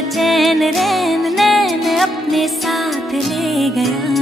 चैन रैन नैन अपने साथ ले गया।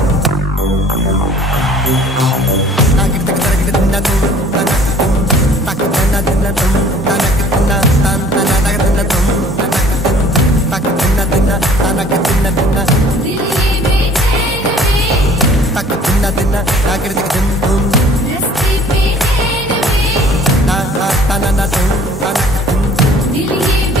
Will you give me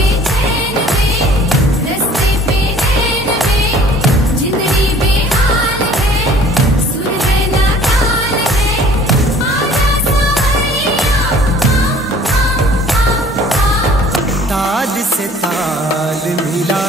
ताल से ताल मिला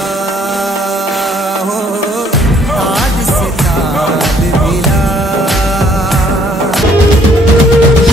हो ताल से ताल मिला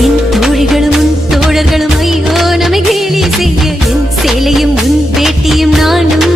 என் தோழிகளும் உன் தோழர்களும் ஐயோ நம்மை கேலி செய்ய என் சேலையும் உன் வேட்டியும் நானும்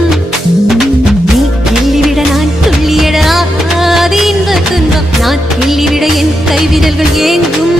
நீ கிள்ளிவிட நான் துள்ளியடாது இன்ப துன்பம் நான் கிள்ளிவிட என் கைவிரல்கள் ஏங்கும்